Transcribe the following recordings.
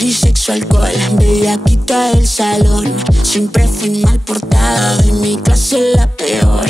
Party, sexo, alcohol, bellaquita del salón. Siempre fui mal portada, de mi clase la peor.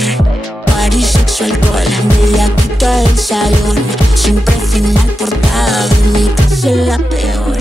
Party, sexo, alcohol, bellaquita del salón. Siempre fui mal portada, de mi clase la peor.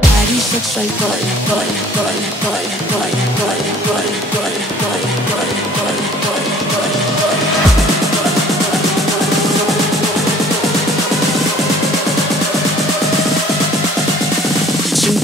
Party, sexo, alcohol, alcohol, alcohol, alcohol, alcohol, alcohol,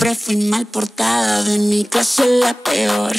Siempre fui mal portada, de mi clase la peor.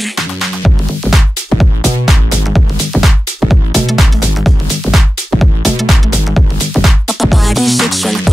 Party, sexo,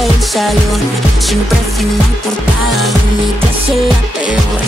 Bellaquita del salón Siempre fui mal portada De mi clase la peor.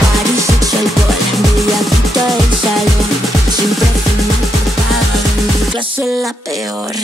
Party, sexo, alcohol Bellaquita del salón Siempre fui mal portada De mi clase la peor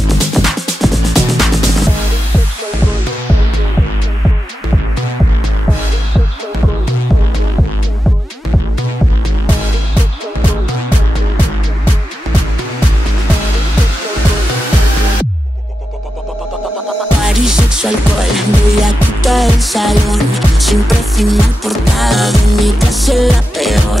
alcohol Voy a el salón. Siempre final portada De mi clase la peor.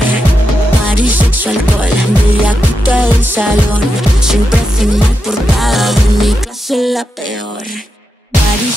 Alcohol Voy a quitar el salón. Siempre final portada De mi clase la peor.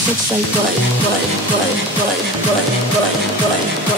Sexo, alcohol, alcohol, alcohol, alcohol, alcohol, alcohol, alcohol.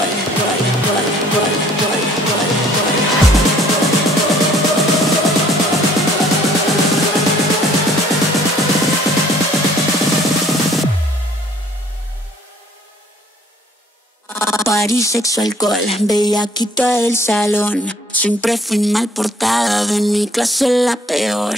Party, sexo, alcohol, bellaquita del salón. Siempre fui mal portada, de mi clase la peor.